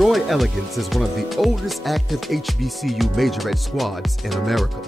Troy Elegance is one of the oldest active HBCU major majorette squads in America.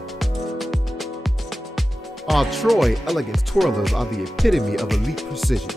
Our Troy Elegance twirlers are the epitome of elite precision.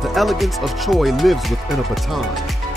The elegance of Troy lives within a baton.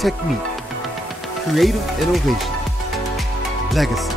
Technique, creative innovation, legacy.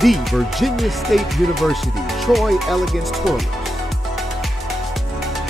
The Virginia State University Troy Elegance Twirlers.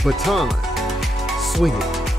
Baton, swing it.